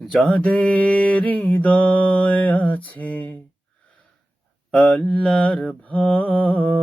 যাদের হৃদয় আছে আল্লাহর ভয়।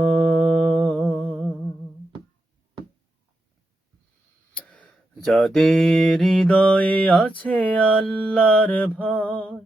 যাদের হৃদয়ে আছে আল্লাহর ভয়,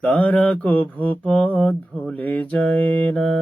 তারা কভু পথ ভুলে যায় না।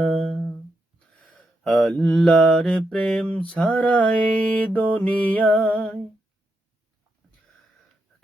আল্লাহর প্রেম ছাড়া এই দুনিয়ায়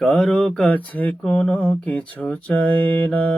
কারও কাছে কোনো কিছু চায় না।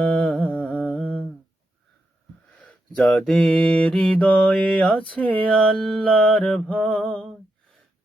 যাদের হৃদয়ে আছে আল্লাহর ভয়,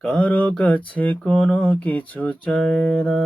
কারও কাছে কোনো কিছু চায় না।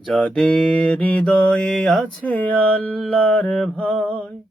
যাদের হৃদয়ে আছে আল্লাহর ভয়,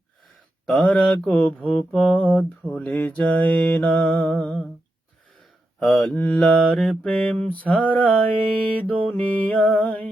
তারা কভু পথ ভুলে যায় না। আল্লাহর প্রেম ছাড়া এই দুনিয়ায়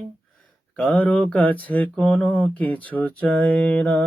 কারও কাছে কোনো কিছু চায় না।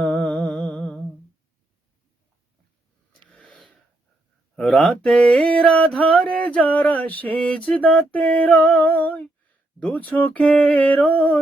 রাতের আধারে যারা সেজ দাতে রয়, দু চোখের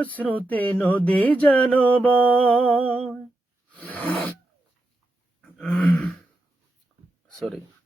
শ্রুতে নদী যেন সরি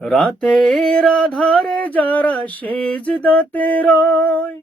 রাতের আধারে যারা সেজ দাতে রয়,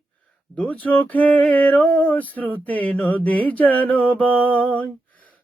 দু চোখের শ্রুতে নদী যেন বয়।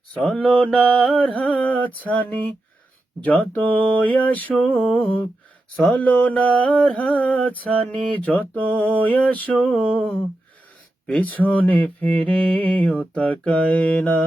সলনার হাছানি যত আসুক, সলনার হাছানি যত আসুক, পেছনে ফিরেও তাকায় না।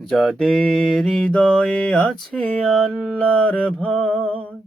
যাদের হৃদয়ে আছে আল্লাহর ভয়,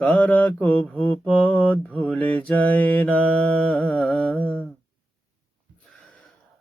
তারা কভু পথ ভুলে যায় না।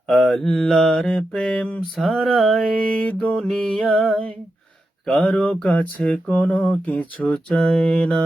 আল্লাহর প্রেম সারাই দুনিয়ায় কারও কাছে কোনো কিছু চায় না।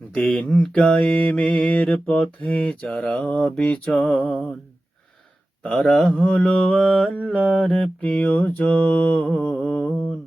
দিন কায়েমের পথে যারা বিচল তারা হলো আল্লাহর প্রিয়জন।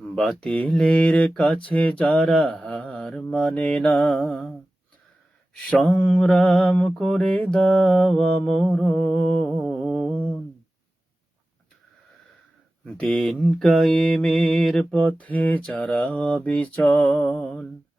বাতিলের কাছে যারা হার মানে না, সংগ্রাম করে দাওয়া মরণ দিন কায়েমের পথে যারা বিচল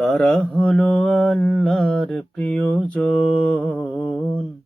তারা হলো আল্লাহর প্রিয়জন।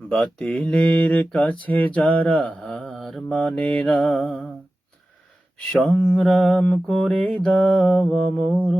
বাতিলের কাছে যারা হার মানে না, সংগ্রাম করে মোর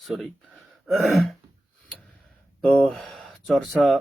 সরি তো চর্চা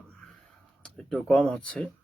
একটু কম হচ্ছে।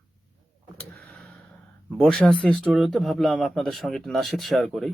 বসে আছি স্টুডিওতে, ভাবলাম আপনাদের সঙ্গে একটি নাসিদ শেয়ার করি।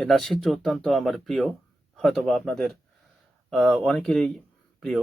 এই নাসিদটি অত্যন্ত আমার প্রিয়, হয়তোবা আপনাদের অনেকেরই প্রিয়।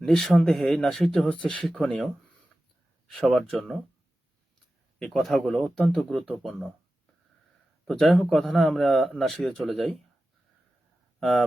নিঃসন্দেহে নাসিদটি হচ্ছে শিক্ষণীয় সবার জন্য। এই কথাগুলো অত্যন্ত গুরুত্বপূর্ণ। তো যাই হোক, কথা না, আমরা নাসিদে চলে যাই।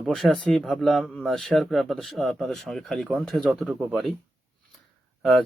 বসে আছি, ভাবলাম শেয়ার করে আপনাদের আপনাদের সঙ্গে খালি কণ্ঠে যতটুকু পারি।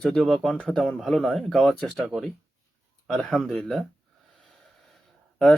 যদিও বা কণ্ঠ তেমন ভালো নয়, গাওয়ার চেষ্টা করি। আলহামদুলিল্লাহ।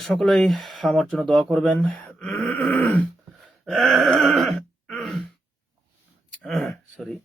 সকলেই আমার জন্য দোয়া করবেন। সরি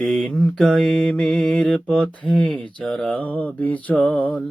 দিন কায়েমের পথে যারা বিচল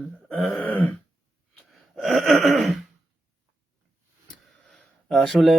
আসলে,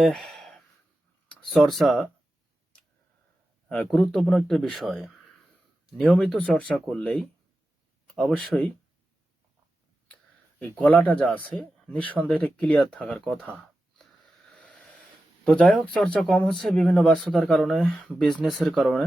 চর্চা গুরুত্বপূর্ণ একটা বিষয়। নিয়মিত চর্চা করলেই অবশ্যই এই গলাটা যা আছে, নিঃসন্দেহে এটা ক্লিয়ার থাকার কথা। তো যাই হোক, চর্চা কম হচ্ছে বিভিন্ন ব্যস্ততার কারণে বিজনেসের কারণে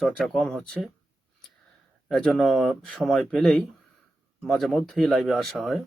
চর্চা কম হচ্ছে। এজন্য সময় পেলেই মাঝে মধ্যেই লাইভে আসা হয়।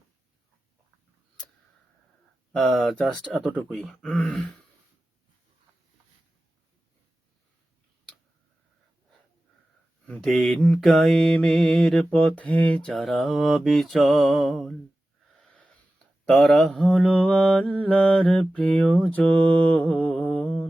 জাস্ট এতটুকুই। দিন কায়েমের পথে যারা বিচল তারা হলো আল্লাহর প্রিয়জন।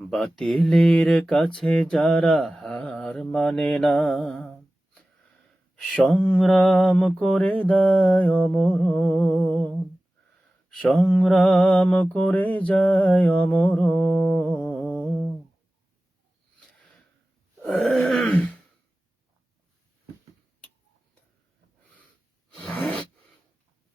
বাতিলের কাছে যারা হার মানে না, সংগ্রাম করে দেয় অমর সংগ্রাম করে যায় অমর।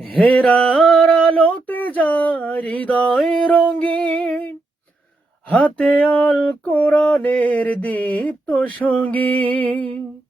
হেরার আলোতে যার হৃদয় রঙিন হাতে আল কোরআনের দীপ্ত সঙ্গীন।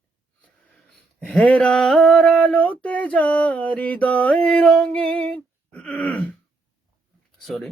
হেরার আলোতে যার হৃদয় রঙিন। সরি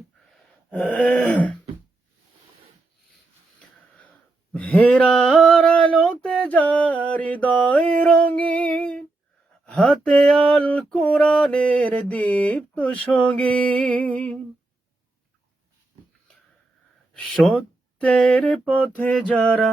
হেরার আলোতে যার হৃদয় রঙিন। হাতে আল কোরআনের দীপ্ত সঙ্গীন। সত্যের পথে যারা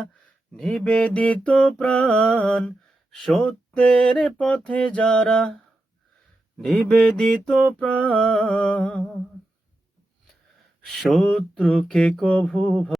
নিবেদিত প্রাণ সত্যের পথে যারা নিবেদিত প্রাণ শত্রুকে কভু